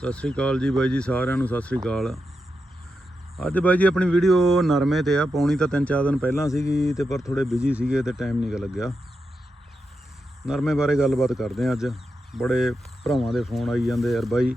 ਸਤਿ ਸ੍ਰੀ ਅਕਾਲ ਜੀ ਬਾਈ ਜੀ, ਸਾਰਿਆਂ ਨੂੰ ਸਤਿ ਸ੍ਰੀ ਅਕਾਲ। ਅੱਜ ਬਾਈ ਜੀ ਆਪਣੀ ਵੀਡੀਓ ਨਰਮੇ ਤੇ ਆ ਪਾਉਣੀ ਤਾਂ ਤਿੰਨ ਚਾਰ ਦਿਨ ਪਹਿਲਾਂ ਸੀਗੀ ਤੇ ਪਰ ਥੋੜੇ ਬਿਜ਼ੀ ਸੀਗੇ ਤੇ ਟਾਈਮ ਨਹੀਂ ਲੱਗਿਆ। ਨਰਮੇ ਬਾਰੇ ਗੱਲਬਾਤ ਕਰਦੇ ਆ ਅੱਜ। ਬੜੇ ਭਰਾਵਾਂ ਦੇ ਫੋਨ ਆਈ ਜਾਂਦੇ ਯਾਰ ਬਾਈ।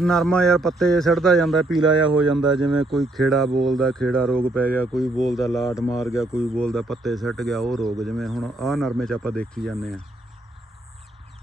ਨਰਮਾ ਯਾਰ ਪੱਤੇ ਸੜਦਾ ਜਾਂਦਾ, ਪੀਲਾ ਜਿਹਾ ਹੋ ਜਾਂਦਾ, ਜਿਵੇਂ ਕੋਈ ਖੇੜਾ ਬੋਲਦਾ, ਖੇੜਾ ਰੋਗ ਪੈ ਗਿਆ, ਕੋਈ ਬੋਲਦਾ ਲਾਟ ਮਾਰ ਗਿਆ, ਕੋਈ ਬੋਲਦਾ ਪੱਤੇ ਸੱਟ ਗਿਆ, ਉਹ ਰੋਗ ਜਿਵੇਂ ਹੁਣ ਆਹ ਨਰਮੇ 'ਚ ਆਪਾਂ ਦੇਖੀ ਜਾਂਦੇ ਆ।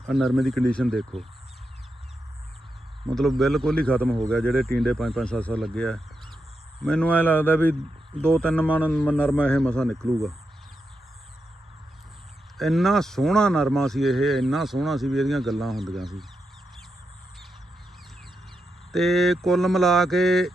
ਆ ਨਰਮੇ ਦੀ ਕੰਡੀਸ਼ਨ ਦੇਖੋ। ਮਤਲਬ ਬਿਲਕੁਲ ਹੀ ਖਤਮ ਹੋ ਗਿਆ, ਜਿਹੜੇ ਟੀਂਡੇ 5-5 7-7 ਲੱਗੇ ਆ। ਮੈਨੂੰ ਐ ਲੱਗਦਾ ਵੀ ਦੋ ਤਿੰਨ ਮਣ ਨਰਮਾ ਇਹ ਮਸਾ ਨਿਕਲੂਗਾ। ਇੰਨਾ ਸੋਹਣਾ ਨਰਮਾ ਸੀ ਇਹ, ਇੰਨਾ ਸੋਹਣਾ ਸੀ ਵੀ ਇਹਦੀਆਂ ਗੱਲਾਂ ਹੁੰਦੀਆਂ ਸੀ। ਤੇ ਕੁੱਲ ਮਿਲਾ ਕੇ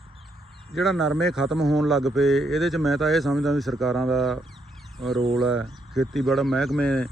ਜਿਹੜਾ ਨਰਮੇ ਖਤਮ ਹੋਣ ਲੱਗ ਪਏ, ਇਹਦੇ 'ਚ ਮੈਂ ਤਾਂ ਇਹ ਸਮਝਦਾ ਵੀ ਸਰਕਾਰਾਂ ਦਾ ਰੋਲ ਹੈ। ਖੇਤੀਬਾੜੀ ਮਹਿਕਮੇ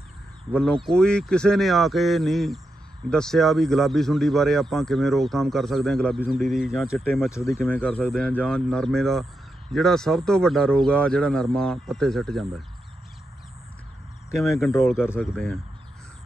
ਵੱਲੋਂ ਕੋਈ ਕਿਸੇ ਨੇ ਆ ਕੇ ਨਹੀਂ ਦੱਸਿਆ ਵੀ ਗੁਲਾਬੀ ਸੁੰਡੀ ਬਾਰੇ ਆਪਾਂ ਕਿਵੇਂ ਰੋਕਥਾਮ ਕਰ ਸਕਦੇ ਹਾਂ, ਗੁਲਾਬੀ ਸੁੰਡੀ ਦੀ ਜਾਂ ਚਿੱਟੇ ਮੱਛਰ ਦੀ ਕਿਵੇਂ ਕਰ ਸਕਦੇ ਹਾਂ, ਜਾਂ ਨਰਮੇ ਦਾ ਜਿਹੜਾ ਸਭ ਤੋਂ ਵੱਡਾ ਰੋਗ ਆ, ਜਿਹੜਾ ਨਰਮਾ ਪੱਤੇ ਸਿੱਟ ਜਾਂਦਾ ਕਿਵੇਂ ਕੰਟਰੋਲ ਕਰ ਸਕਦੇ ਹਾਂ।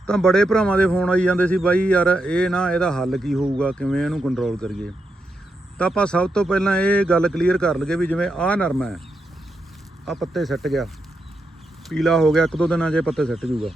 ਤਾਂ ਬੜੇ ਭਰਾਵਾਂ ਦੇ ਫੋਨ ਆਈ ਜਾਂਦੇ ਸੀ, ਬਾਈ ਯਾਰ ਇਹ ਨਾ ਇਹਦਾ ਹੱਲ ਕੀ ਹੋਊਗਾ, ਕਿਵੇਂ ਇਹਨੂੰ ਕੰਟਰੋਲ ਕਰੀਏ। ਤਾਂ ਆਪਾਂ ਸਭ ਤੋਂ ਪਹਿਲਾਂ ਇਹ ਗੱਲ ਕਲੀਅਰ ਕਰ ਲਈਏ ਵੀ ਜਿਵੇਂ ਆਹ ਨਰਮਾ ਹੈ ਆ ਪੱਤੇ ਸਿੱਟ ਗਿਆ, ਪੀਲਾ ਹੋ ਗਿਆ, ਇੱਕ ਦੋ ਦਿਨਾਂ 'ਚ ਪੱਤੇ ਸਿੱਟ ਜੂਗਾ।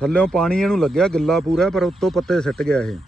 ਥੱਲੇੋਂ ਪਾਣੀ ਇਹਨੂੰ ਲੱਗਿਆ, ਗਿੱਲਾ ਪੂਰਾ, ਪਰ ਉੱਤੋਂ ਪੱਤੇ ਸਿੱਟ ਗਿਆ ਇਹ।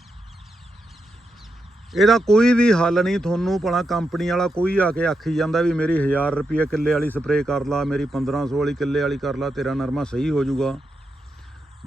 ਇਹਦਾ ਕੋਈ ਵੀ ਹੱਲ ਨਹੀਂ, ਤੁਹਾਨੂੰ ਭਲਾ ਕੰਪਨੀ ਵਾਲਾ ਕੋਈ ਆ ਕੇ ਆਖੀ ਜਾਂਦਾ ਵੀ ਮੇਰੀ 1000 ਰੁਪਏ ਕਿੱਲੇ ਵਾਲੀ ਸਪਰੇਅ ਕਰ ਲਾ, ਮੇਰੀ 1500 ਵਾਲੀ ਕਿੱਲੇ ਵਾਲੀ ਕਰ ਲਾ, ਤੇਰਾ ਨਰਮਾ ਸਹੀ ਹੋ ਜਾਊਗਾ।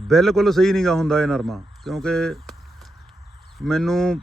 ਬਿਲਕੁਲ ਸਹੀ ਨਹੀਂਗਾ ਹੁੰਦਾ ਇਹ ਨਰਮਾ, ਕਿਉਂਕਿ ਮੈਨੂੰ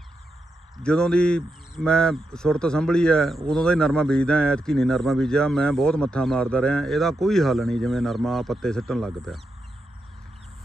ਜਦੋਂ ਦੀ ਮੈਂ ਸੁਰਤ ਸੰਭਲੀ ਹੈ ਉਦੋਂ ਦਾ ਹੀ ਨਰਮਾ ਬੀਜਦਾ ਐਤਕੀ ਨਹੀਂ ਨਰਮਾ ਬੀਜਿਆ, ਮੈਂ ਬਹੁਤ ਮੱਥਾ ਮਾਰਦਾ ਰਿਹਾ, ਇਹਦਾ ਕੋਈ ਹੱਲ ਨਹੀਂ ਜਿਵੇਂ ਨਰਮਾ ਪੱਤੇ ਸਿੱਟਣ ਲੱਗ ਪਿਆ।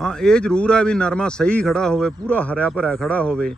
ਹਾਂ, ਇਹ ਜ਼ਰੂਰ ਹੈ ਵੀ ਨਰਮਾ ਸਹੀ ਖੜਾ ਹੋਵੇ, ਪੂਰਾ ਹਰਿਆ ਭਰਿਆ ਖੜਾ ਹੋਵੇ।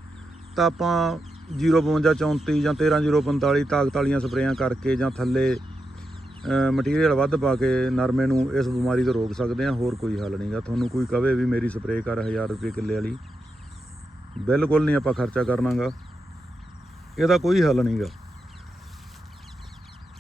ਤਾਂ ਆਪਾਂ 052 34 ਜਾਂ 13045 ਤਾਕਤ ਵਾਲੀਆਂ ਸਪਰੇਆਂ ਕਰਕੇ ਜਾਂ ਥੱਲੇ ਮਟੀਰੀਅਲ ਵੱਧ ਪਾ ਕੇ ਨਰਮੇ ਨੂੰ ਇਸ ਬਿਮਾਰੀ ਤੋਂ ਰੋਕ ਸਕਦੇ ਹਾਂ, ਹੋਰ ਕੋਈ ਹੱਲ ਨਹੀਂਗਾ ਤੁਹਾਨੂੰ ਕੋਈ ਕਵੇ ਵੀ ਮੇਰੀ ਸਪਰੇਅ ਕਰ 1000 ਰੁਪਏ ਕਿੱਲੇ ਵਾਲੀ। ਬਿਲਕੁਲ ਨਹੀਂ ਆਪਾਂ ਖਰਚਾ ਕਰਨਾਗਾ ਇਹਦਾ ਕੋਈ ਹੱਲ ਨਹੀਂਗਾ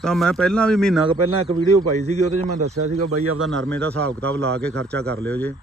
ਤਾਂ ਮੈਂ ਪਹਿਲਾਂ ਵੀ ਮਹੀਨਾ ਕੁ ਪਹਿਲਾਂ ਇੱਕ ਵੀਡੀਓ ਪਾਈ ਸੀਗੀ, ਉਹਦੇ 'ਚ ਮੈਂ ਦੱਸਿਆ ਸੀਗਾ, ਬਾਈ ਆਪਦਾ ਨਰਮੇ ਦਾ ਹਿਸਾਬ ਕਿਤਾਬ ਲਾ ਕੇ ਖਰਚਾ ਕਰ ਲਿਓ ਜੇ।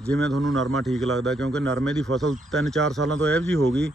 ਜਿਵੇਂ ਤੁਹਾਨੂੰ ਨਰਮਾ ਠੀਕ ਲੱਗਦਾ, ਕਿਉਂਕਿ ਨਰਮੇ ਦੀ ਫਸਲ 3-4 ਸਾਲਾਂ ਤੋਂ ਇਹੋ ਜਿਹੀ ਹੋ ਗਈ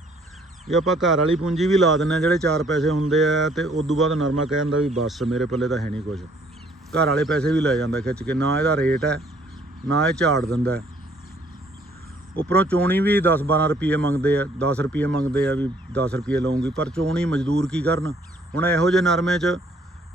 ਜੇ ਆਪਾਂ ਘਰ ਵਾਲੀ ਪੂੰਜੀ ਵੀ ਲਾ ਦਿੰਨੇ ਆ ਜਿਹੜੇ 4 ਪੈਸੇ ਹੁੰਦੇ ਆ ਤੇ ਉਸ ਤੋਂ ਬਾਅਦ ਨਰਮਾ ਕਹਿ ਦਿੰਦਾ ਵੀ ਬਸ ਮੇਰੇ ਪੱਲੇ ਤਾਂ ਹੈ ਨਹੀਂ ਕੁਝ ਘਰ ਵਾਲੇ ਪੈਸੇ ਵੀ ਲੈ ਜਾਂਦਾ ਖਿੱਚ ਕੇ, ਨਾ ਇਹਦਾ ਰੇਟ ਹੈ, ਨਾ ਇਹ ਝਾੜ ਦਿੰਦਾ ਉੱਪਰੋਂ ਚੋਣੀ ਵੀ 10-12 ਰੁਪਏ ਮੰਗਦੇ ਆ 10 ਰੁਪਏ ਮੰਗਦੇ ਆ ਵੀ 10 ਰੁਪਏ ਲਵਾਂਗੀ ਪਰ ਚੋਣੀ ਮਜ਼ਦੂਰ ਕੀ ਕਰਨ? ਹੁਣ ਇਹੋ ਜਿਹੇ ਨਰਮੇ 'ਚ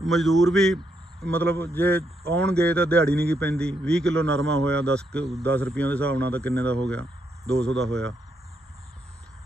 ਮਜ਼ਦੂਰ ਵੀ ਮਤਲਬ ਜੇ ਆਉਣਗੇ ਤਾਂ ਦਿਹਾੜੀ ਨਹੀਂ ਕੀ ਪੈਂਦੀ। 20 ਕਿਲੋ ਨਰਮਾ ਹੋਇਆ 10 10 ਰੁਪਈਆਂ ਦੇ ਹਿਸਾਬ ਨਾਲ ਤਾਂ ਕਿੰਨੇ ਦਾ ਹੋ ਗਿਆ? 200 ਦਾ ਹੋਇਆ।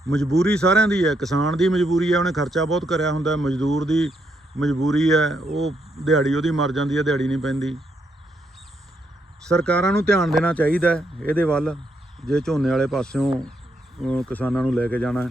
ਮਜਬੂਰੀ ਸਾਰਿਆਂ ਦੀ ਹੈ। ਕਿਸਾਨ ਦੀ ਮਜਬੂਰੀ ਹੈ, ਉਹਨੇ ਖਰਚਾ ਬਹੁਤ ਕਰਿਆ ਹੁੰਦਾ ਮਜ਼ਦੂਰ ਦੀ ਮਜਬੂਰੀ ਹੈ। ਉਹ ਦਿਹਾੜੀ ਉਹਦੀ ਮਰ ਜਾਂਦੀ ਹੈ, ਦਿਹਾੜੀ ਨਹੀਂ ਪੈਂਦੀ। ਸਰਕਾਰਾਂ ਨੂੰ ਧਿਆਨ ਦੇਣਾ ਚਾਹੀਦਾ ਇਹਦੇ ਵੱਲ। ਜੇ ਝੋਨੇ ਵਾਲੇ ਪਾਸਿਓਂ ਕਿਸਾਨਾਂ ਨੂੰ ਲੈ ਕੇ ਜਾਣਾ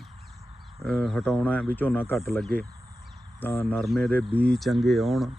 ਹਟਾਉਣਾ ਵੀ ਝੋਨਾ ਘੱਟ ਲੱਗੇ, ਤਾਂ ਨਰਮੇ ਦੇ ਬੀਜ ਚੰਗੇ ਆਉਣ।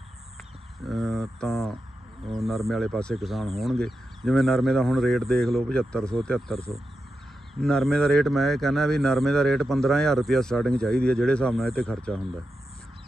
ਤਾਂ ਨਰਮੇ ਵਾਲੇ ਪਾਸੇ ਕਿਸਾਨ ਹੋਣਗੇ। ਜਿਵੇਂ ਨਰਮੇ ਦਾ ਹੁਣ ਰੇਟ ਦੇਖ ਲਓ 7500 7300 ਨਰਮੇ ਦਾ ਰੇਟ ਮੈਂ ਇਹ ਕਹਿੰਦਾ ਵੀ ਨਰਮੇ ਦਾ ਰੇਟ 15000 ਰੁਪਇਆ ਸਟਾਰਟਿੰਗ ਚਾਹੀਦੀ ਹੈ, ਜਿਹੜੇ ਹਿਸਾਬ ਨਾਲ ਇਹ ਤੇ ਖਰਚਾ ਹੁੰਦਾ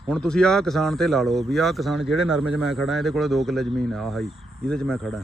ਹੁਣ ਤੁਸੀਂ ਆਹ ਕਿਸਾਨ ਤੇ ਲਾ ਲਓ ਵੀ ਆਹ ਕਿਸਾਨ ਜਿਹੜੇ ਨਰਮੇ 'ਚ ਮੈਂ ਖੜਾ ਇਹਦੇ ਕੋਲੇ 2 ਕਿੱਲੇ ਜ਼ਮੀਨ ਆ, ਆਹ ਇਹਦੇ 'ਚ ਮੈਂ ਖੜਾ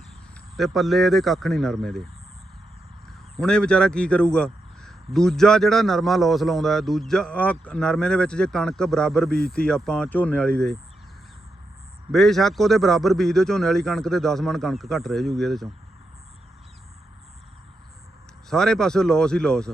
ਤੇ ਪੱਲੇ ਇਹਦੇ ਕੱਖ ਨਹੀਂ ਨਰਮੇ ਦੇ। ਹੁਣ ਇਹ ਵਿਚਾਰਾ ਕੀ ਕਰੂਗਾ? ਦੂਜਾ ਜਿਹੜਾ ਨਰਮਾ ਲੋਸ ਲਾਉਂਦਾ ਦੂਜਾ ਆ ਨਰਮੇ ਦੇ ਵਿੱਚ ਜੇ ਕਣਕ ਬਰਾਬਰ ਬੀਜਤੀ ਆਪਾਂ ਝੋਨੇ ਵਾਲੀ ਦੇ ਬੇਸ਼ੱਕ ਉਹਦੇ ਬਰਾਬਰ ਬੀਜ ਦਿਓ, ਝੋਨੇ ਵਾਲੀ ਕਣਕ ਤੇ 10 ਮਣ ਕਣਕ ਘੱਟ ਰਹਿ ਜੂਗੀ ਇਹਦੇ ਚੋਂ। ਸਾਰੇ ਪਾਸੇ ਲਾਸ ਹੀ ਲਾਸ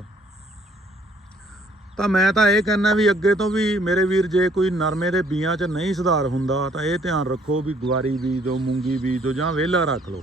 ਤਾਂ ਮੈਂ ਤਾਂ ਇਹ ਕਹਿੰਦਾ ਵੀ ਅੱਗੇ ਤੋਂ ਵੀ ਮੇਰੇ ਵੀਰ ਜੇ ਕੋਈ ਨਰਮੇ ਦੇ ਬੀਆਂ 'ਚ ਨਹੀਂ ਸੁਧਾਰ ਹੁੰਦਾ, ਤਾਂ ਇਹ ਧਿਆਨ ਰੱਖੋ ਵੀ ਗਵਾਰੀ ਬੀਜ ਦਿਓ, ਮੂੰਗੀ ਬੀਜ ਦਿਓ ਜਾਂ ਵਿਹਲਾ ਰੱਖ ਲਓ।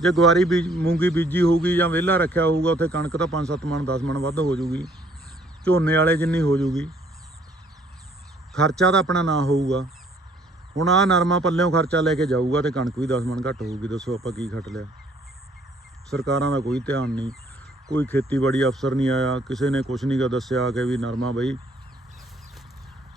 ਜੇ ਗਵਾਰੀ ਬੀਜ, ਮੂੰਗੀ ਬੀਜੀ ਹੋਊਗੀ ਜਾਂ ਵਿਹਲਾ ਰੱਖਿਆ ਹੋਊਗਾ, ਉੱਥੇ ਕਣਕ ਤਾਂ 5-7 ਮਣ 10 ਮਣ ਵੱਧ ਹੋ ਜੂਗੀ। ਝੋਨੇ ਵਾਲੇ ਜਿੰਨੀ ਹੋ ਜੂਗੀ। ਖਰਚਾ ਤਾਂ ਆਪਣਾ ਨਾ ਹੋਊਗਾ। ਹੁਣ ਆ ਨਰਮਾ ਪੱਲਿਓਂ ਖਰਚਾ ਲੈ ਕੇ ਜਾਊਗਾ ਤੇ ਕਣਕ ਵੀ 10 ਮਣ ਘੱਟ ਹੋਊਗੀ, ਦੱਸੋ ਆਪਾਂ ਕੀ ਖੱਟ ਲਿਆ। ਸਰਕਾਰਾਂ ਦਾ ਕੋਈ ਧਿਆਨ ਨਹੀਂ, ਕੋਈ ਖੇਤੀਬਾੜੀ ਅਫਸਰ ਨਹੀਂ ਆਇਆ, ਕਿਸੇ ਨੇ ਕੁਝ ਨਹੀਂ ਦੱਸਿਆ ਕਿ ਵੀ ਨਰਮਾ ਬਈ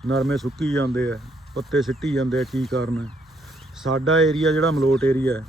ਨਰਮੇ ਸੁੱਕੀ ਜਾਂਦੇ ਆ, ਪੱਤੇ ਸਿੱਟੀ ਜਾਂਦੇ ਆ, ਕੀ ਕਾਰਨ ਹੈ ਸਾਡਾ ਏਰੀਆ ਜਿਹੜਾ ਮਲੋਟ ਏਰੀਆ ਹੈ,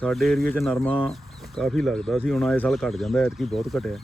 ਸਾਡੇ ਏਰੀਆ 'ਚ ਨਰਮਾ ਕਾਫੀ ਲੱਗਦਾ ਸੀ, ਹੁਣ ਆਏ ਸਾਲ ਘਟ ਜਾਂਦਾ, ਐਤਕੀ ਬਹੁਤ ਘਟਿਆ।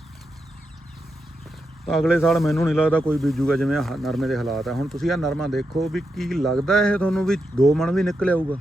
ਤਾਂ ਅਗਲੇ ਸਾਲ ਮੈਨੂੰ ਨਹੀਂ ਲੱਗਦਾ ਕੋਈ ਬੀਜੂਗਾ ਜਿਵੇਂ ਆਹ ਨਰਮੇ ਦੇ ਹਾਲਾਤ ਆ। ਹੁਣ ਤੁਸੀਂ ਆ ਨਰਮਾ ਦੇਖੋ ਵੀ ਕੀ ਲੱਗਦਾ ਇਹ ਤੁਹਾਨੂੰ ਵੀ 2 ਮਣ ਵੀ ਨਿਕਲ ਆਊਗਾ।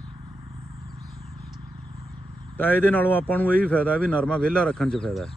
ਤਾਂ ਇਹਦੇ ਨਾਲੋਂ ਆਪਾਂ ਨੂੰ ਇਹ ਹੀ ਫਾਇਦਾ ਵੀ ਨਰਮਾ ਵਿਹਲਾ ਰੱਖਣ 'ਚ ਫਾਇਦਾ ਹੈ।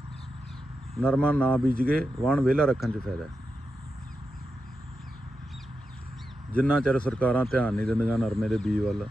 ਨਰਮਾ ਨਾ ਬੀਜ ਕੇ ਵਾਣ ਵਿਹਲਾ ਰੱਖਣ 'ਚ ਫਾਇਦਾ ਹੈ। ਜਿੰਨਾ ਚਿਰ ਸਰਕਾਰਾਂ ਧਿਆਨ ਨਹੀਂ ਦਿੰਦੀਆਂ ਨਰਮੇ ਦੇ ਬੀਜ ਵੱਲ,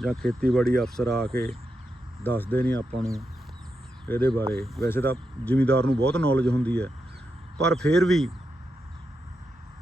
ਜਾਂ ਖੇਤੀਬਾੜੀ ਅਫਸਰ ਆ ਕੇ ਦੱਸਦੇ ਨਹੀਂ ਆਪਾਂ ਨੂੰ ਇਹਦੇ ਬਾਰੇ, ਵੈਸੇ ਤਾਂ ਜ਼ਿਮੀਦਾਰ ਨੂੰ ਬਹੁਤ ਨੌਲੇਜ ਹੁੰਦੀ ਹੈ। ਪਰ ਫਿਰ ਵੀ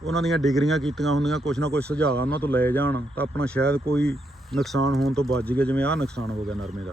ਉਹਨਾਂ ਦੀਆਂ ਡਿਗਰੀਆਂ ਕੀਤੀਆਂ ਹੁੰਦੀਆਂ, ਕੁਛ ਨਾ ਕੁਛ ਸੁਝਾਅ ਉਹਨਾਂ ਤੋਂ ਲੈ ਜਾਣ, ਤਾਂ ਆਪਣਾ ਸ਼ਾਇਦ ਕੋਈ ਨੁਕਸਾਨ ਹੋਣ ਤੋਂ ਬਚ ਗਿਆ, ਜਿਵੇਂ ਆਹ ਨੁਕਸਾਨ ਹੋ ਗਿਆ ਨਰਮੇ ਦਾ।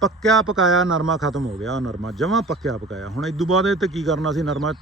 ਪੱਕਿਆ ਪਕਾਇਆ ਨਰਮਾ ਖਤਮ ਹੋ ਗਿਆ, ਆਹ ਨਰਮਾ, ਜਮਾਂ ਪੱਕਿਆ ਪਕਾਇਆ। ਹੁਣ ਇਦੋਂ ਬਾਅਦ ਇਹ ਤੇ ਕੀ ਕਰਨਾ ਸੀ ਨਰਮਾ?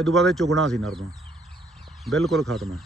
ਇਦੋਂ ਬਾਅਦ ਇਹ ਚੁਗਣਾ ਸੀ ਨਰਮਾ। ਬਿਲਕੁਲ ਖਤਮ ਹੈ।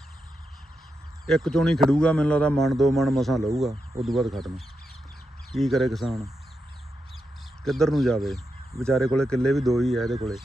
ਇੱਕ ਚੋਣੀ ਖੜੂਗਾ, ਮੈਨੂੰ ਲੱਗਦਾ ਮਣ ਦੋ ਮਣ ਮਸਾਂ ਲਊਗਾ ਉਦੋਂ ਬਾਅਦ ਖਤਮ ਕੀ ਕਰੇ ਕਿਸਾਨ? ਕਿੱਧਰ ਨੂੰ ਜਾਵੇ? ਵਿਚਾਰੇ ਕੋਲੇ ਕਿੱਲੇ ਵੀ ਦੋ ਹੀ ਆ ਇਹਦੇ ਕੋਲੇ।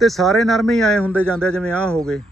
ਤੇ ਸਾਰੇ ਨਰਮੇ ਹੀ ਆਏ ਹੁੰਦੇ ਜਾਂਦੇ ਆ, ਜਿਵੇਂ ਆਹ ਹੋ ਗਏ।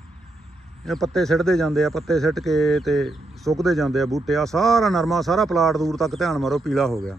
ਇਹ ਪੱਤੇ ਸਿੱਟਦੇ ਜਾਂਦੇ ਆ, ਪੱਤੇ ਸਿੱਟ ਕੇ ਤੇ ਸੁੱਕਦੇ ਜਾਂਦੇ ਆ ਬੂਟੇ। ਆ ਸਾਰਾ ਨਰਮਾ, ਸਾਰਾ ਪਲਾਟ ਦੂਰ ਤੱਕ ਧਿਆਨ ਮਾਰੋ, ਪੀਲਾ ਹੋ ਗਿਆ।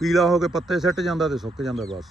ਪੀਲਾ ਹੋ ਕੇ ਪੱਤੇ ਸਿੱਟ ਜਾਂਦਾ ਤੇ ਸੁੱਕ ਜਾਂਦਾ ਬਸ।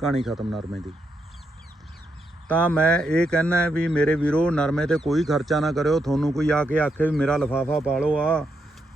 ਕਹਾਣੀ ਖਤਮ ਨਰਮੇ ਦੀ। ਤਾਂ ਮੈਂ ਇਹ ਕਹਿਣਾ ਵੀ ਮੇਰੇ ਵੀਰੋ, ਨਰਮੇ ਤੇ ਕੋਈ ਖਰਚਾ ਨਾ ਕਰਿਓ। ਤੁਹਾਨੂੰ ਕੋਈ ਆ ਕੇ ਆਖੇ ਵੀ ਮੇਰਾ ਲਫਾਫਾ ਪਾ ਲਓ ਆ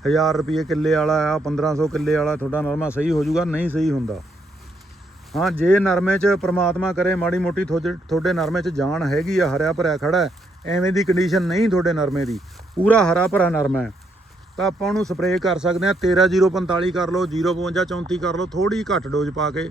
1000 ਰੁਪਏ ਕਿੱਲੇ ਵਾਲਾ ਆ 1500 ਕਿੱਲੇ ਵਾਲਾ, ਤੁਹਾਡਾ ਨਰਮਾ ਸਹੀ ਹੋ ਜਾਊਗਾ, ਨਹੀਂ ਸਹੀ ਹੁੰਦਾ। ਹਾਂ, ਜੇ ਨਰਮੇ 'ਚ ਪ੍ਰਮਾਤਮਾ ਕਰੇ, ਮਾੜੀ ਮੋਟੀ ਤੁਹਾਡੇ ਤੁਹਾਡੇ ਨਰਮੇ 'ਚ ਜਾਨ ਹੈਗੀ ਆ, ਹਰਿਆ ਭਰਿਆ ਖੜਾ ਐਵੇਂ ਦੀ ਕੰਡੀਸ਼ਨ ਨਹੀਂ ਤੁਹਾਡੇ ਨਰਮੇ ਦੀ। ਪੂਰਾ ਹਰਾ ਭਰਾ ਨਰਮਾ ਹੈ। ਤਾਂ ਆਪਾਂ ਉਹਨੂੰ ਸਪਰੇਅ ਕਰ ਸਕਦੇ ਆ 13045 ਕਰ ਲਓ 052 34 ਕਰ ਲਓ ਥੋੜੀ ਘੱਟ ਡੋਜ਼ ਪਾ ਕੇ,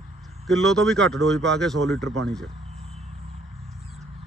ਕਿਲੋ ਤੋਂ ਵੀ ਘੱਟ ਡੋਜ਼ ਪਾ ਕੇ 100 ਲੀਟਰ ਪਾਣੀ 'ਚ।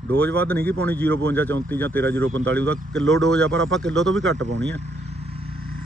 ਡੋਜ਼ ਵੱਧ ਨਹੀਂ ਕੀ ਪਾਉਣੀ 052 34 ਜਾਂ 13045 ਉਹਦਾ ਕਿਲੋ ਡੋਜ਼ ਆ, ਪਰ ਆਪਾਂ ਕਿਲੋ ਤੋਂ ਵੀ ਘੱਟ ਪਾਉਣੀ ਆ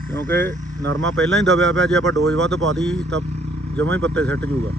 ਕਿਉਂਕਿ ਨਰਮਾ ਪਹਿਲਾਂ ਹੀ ਦਬਿਆ ਪਿਆ, ਜੇ ਆਪਾਂ ਡੋਜ਼ ਵੱਧ ਪਾਤੀ, ਤਾਂ ਜਮਾਂ ਹੀ ਪੱਤੇ ਸਿੱਟ ਜੂਗਾ।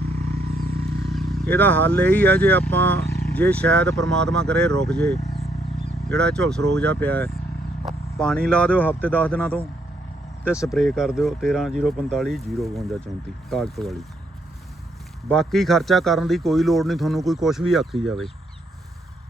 ਇਹਦਾ ਹੱਲ ਇਹੀ ਹੈ ਜੇ ਆਪਾਂ, ਜੇ ਸ਼ਾਇਦ ਪ੍ਰਮਾਤਮਾ ਕਰੇ ਰੁਕ ਜੇ, ਜਿਹੜਾ ਝੁਲਸ ਰੋਗ ਜਾ ਪਿਆ ਹੈ। ਪਾਣੀ ਲਾ ਦਿਓ ਹਫ਼ਤੇ 10 ਦਿਨਾਂ ਤੋਂ ਤੇ ਸਪਰੇਅ ਕਰ ਦਿਓ 13045 052 34 ਤਾਕਤ ਵਾਲੀ। ਬਾਕੀ ਖਰਚਾ ਕਰਨ ਦੀ ਕੋਈ ਲੋੜ ਨਹੀਂ, ਤੁਹਾਨੂੰ ਕੋਈ ਕੁਝ ਵੀ ਆਖੀ ਜਾਵੇ।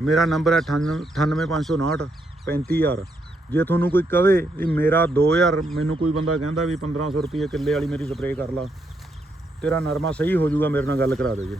ਮੇਰਾ ਨੰਬਰ ਹੈ 98559 35000 ਜੇ ਤੁਹਾਨੂੰ ਕੋਈ ਕਵੇ ਵੀ ਮੇਰਾ 2000 ਮੈਨੂੰ ਕੋਈ ਬੰਦਾ ਕਹਿੰਦਾ ਵੀ 1500 ਰੁਪਏ ਕਿੱਲੇ ਵਾਲੀ ਮੇਰੀ ਸਪਰੇਅ ਕਰ ਲਾ, ਤੇਰਾ ਨਰਮਾ ਸਹੀ ਹੋ ਜਾਊਗਾ, ਮੇਰੇ ਨਾਲ ਗੱਲ ਕਰਾ ਦਿਓ ਜੀ।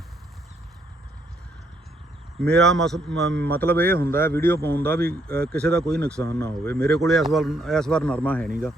ਮੇਰਾ ਮਸ- ਮਤਲਬ ਇਹ ਹੁੰਦਾ ਵੀਡੀਓ ਪਾਉਣ ਦਾ ਵੀ ਕਿਸੇ ਦਾ ਕੋਈ ਨੁਕਸਾਨ ਨਾ ਹੋਵੇ। ਮੇਰੇ ਕੋਲੇ ਇਸ ਵਾਰ ਇਸ ਵਾਰ ਨਰਮਾ ਹੈ ਨਹੀਂਗਾ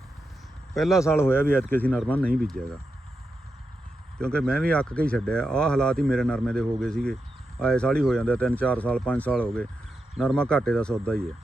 ਪਹਿਲਾ ਸਾਲ ਹੋਇਆ ਵੀ ਐਤਕੀ ਅਸੀਂ ਨਰਮਾ ਨਹੀਂ ਬੀਜਿਆਗਾ ਕਿਉਂਕਿ ਮੈਂ ਵੀ ਅੱਕ ਕੇ ਹੀ ਛੱਡਿਆ। ਆਹ ਹਾਲਾਤ ਹੀ ਮੇਰੇ ਨਰਮੇ ਦੇ ਹੋ ਗਏ ਸੀਗੇ। ਆਏ ਸਾਲ ਹੀ ਹੋ ਜਾਂਦੇ 3 4 ਸਾਲ 5 ਸਾਲ ਹੋ ਗਏ। ਨਰਮਾ ਘਾਟੇ ਦਾ ਸੌਦਾ ਹੀ ਹੈ।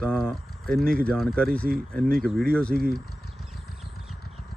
ਤਾਂ ਇੰਨੀ ਕੁ ਜਾਣਕਾਰੀ ਸੀ, ਇੰਨੀ ਕੁ ਵੀਡੀਓ ਸੀਗੀ।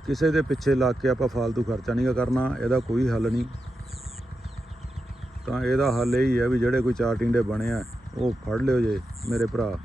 ਕਿਸੇ ਦੇ ਪਿੱਛੇ ਲੱਗ ਕੇ ਆਪਾਂ ਫालतू ਖਰਚਾ ਨਹੀਂ ਕਰਨਾ, ਇਹਦਾ ਕੋਈ ਹੱਲ ਨਹੀਂ। ਤਾਂ ਇਹਦਾ ਹੱਲ ਇਹ ਹੀ ਹੈ ਵੀ ਜਿਹੜੇ ਕੋਈ ਚਾਰ ਟਿੰਡੇ ਬਣੇ ਆ, ਉਹ ਫੜ ਲਿਓ ਜੇ ਮੇਰੇ ਭਰਾ।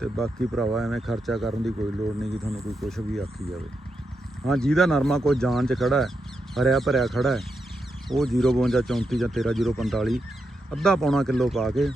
ਤੇ ਬਾਕੀ ਭਰਾਵਾ, ਐਵੇਂ ਖਰਚਾ ਕਰਨ ਦੀ ਕੋਈ ਲੋੜ ਨਹੀਂ ਕਿ ਤੁਹਾਨੂੰ ਕੋਈ ਕੁਝ ਵੀ ਆਖੀ ਜਾਵੇ। ਹਾਂ, ਜਿਹਦਾ ਨਰਮਾ ਕੋਈ ਜਾਨ 'ਚ ਖੜਾ ਹੈ, ਹਰਿਆ ਭਰਿਆ ਖੜਾ ਹੈ, ਉਹ 052 34 ਜਾਂ 13045 ਅੱਧਾ ਪੌਣਾ ਕਿਲੋ ਪਾ ਕੇ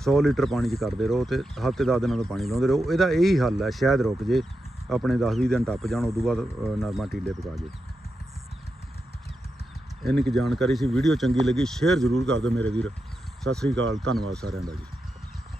100 ਲੀਟਰ ਪਾਣੀ 'ਚ ਕਰਦੇ ਰਹੋ ਤੇ ਹਫ਼ਤੇ 10 ਦਿਨਾਂ ਤੋਂ ਪਾਣੀ ਲਾਉਂਦੇ ਰਹੋ। ਇਹਦਾ ਇਹੀ ਹੱਲ ਹੈ, ਸ਼ਾਇਦ ਰੁਕ ਜੇ, ਆਪਣੇ 10-20 ਦਿਨ ਟੱਪ ਜਾਣ, ਉਦੋਂ ਬਾਅਦ ਨਰਮਾ ਟੀਲੇ ਪਕਾ ਜੇ। ਇੰਨੀ ਕੁ ਜਾਣਕਾਰੀ ਸੀ, ਵੀਡੀਓ ਚੰਗੀ ਲੱਗੀ ਸ਼ੇਅਰ ਜ਼ਰੂਰ ਕਰ ਦਿਓ ਮੇਰੇ ਵੀਰ। ਸਤਿ ਸ੍ਰੀ ਅਕਾਲ, ਧੰਨਵਾਦ ਸਾਰਿਆਂ ਦਾ ਜੀ।